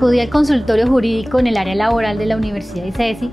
Acudí al consultorio jurídico en el área laboral de la Universidad de ICESI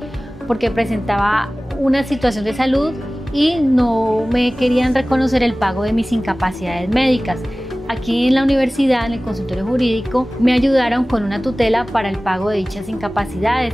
porque presentaba una situación de salud y no me querían reconocer el pago de mis incapacidades médicas. Aquí en la universidad, en el consultorio jurídico, me ayudaron con una tutela para el pago de dichas incapacidades.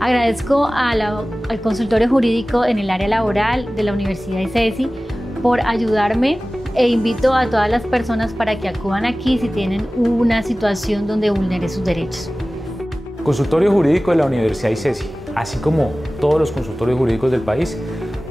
Agradezco al consultorio jurídico en el área laboral de la Universidad de ICESI por ayudarme e invito a todas las personas para que acudan aquí si tienen una situación donde vulnere sus derechos. Consultorio Jurídico de la Universidad ICESI, así como todos los consultorios jurídicos del país,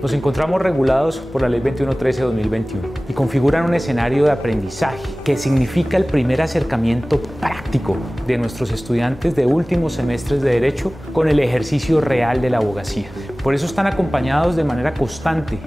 nos encontramos regulados por la Ley 2113-2021 y configuran un escenario de aprendizaje que significa el primer acercamiento práctico de nuestros estudiantes de últimos semestres de Derecho con el ejercicio real de la abogacía. Por eso están acompañados de manera constante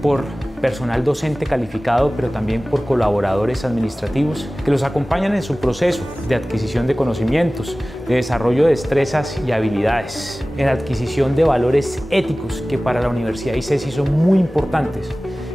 por personal docente calificado, pero también por colaboradores administrativos que los acompañan en su proceso de adquisición de conocimientos, de desarrollo de destrezas y habilidades, en adquisición de valores éticos que para la Universidad ICESI son muy importantes,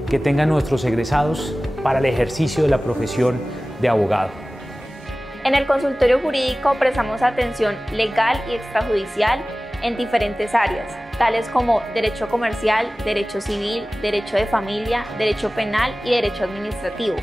que tengan nuestros egresados para el ejercicio de la profesión de abogado. En el consultorio jurídico prestamos atención legal y extrajudicial en diferentes áreas, tales como derecho comercial, derecho civil, derecho de familia, derecho penal y derecho administrativo.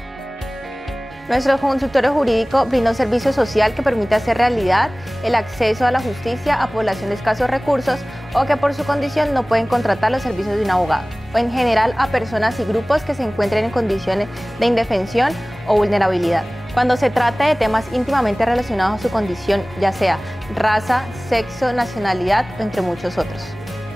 Nuestro consultorio jurídico brinda un servicio social que permite hacer realidad el acceso a la justicia a población de escasos recursos o que por su condición no pueden contratar los servicios de un abogado, o en general a personas y grupos que se encuentren en condiciones de indefensión o vulnerabilidad cuando se trata de temas íntimamente relacionados a su condición, ya sea raza, sexo, nacionalidad o entre muchos otros.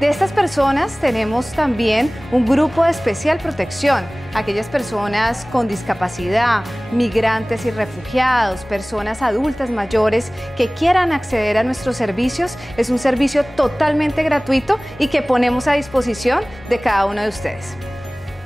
De estas personas tenemos también un grupo de especial protección, aquellas personas con discapacidad, migrantes y refugiados, personas adultas mayores que quieran acceder a nuestros servicios. Es un servicio totalmente gratuito y que ponemos a disposición de cada uno de ustedes.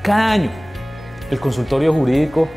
Cada año, el consultorio jurídico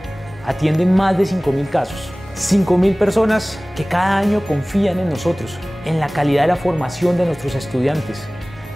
atienden más de 5.000 casos. 5.000 personas que cada año confían en nosotros, en la calidad de la formación de nuestros estudiantes,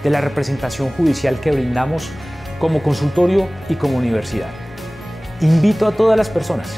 de la representación judicial que brindamos como consultorio y como universidad. Invito a todas las personas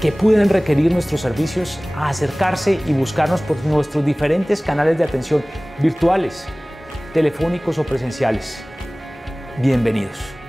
que pueden requerir nuestros servicios a acercarse y buscarnos por nuestros diferentes canales de atención virtuales, telefónicos o presenciales. Bienvenidos.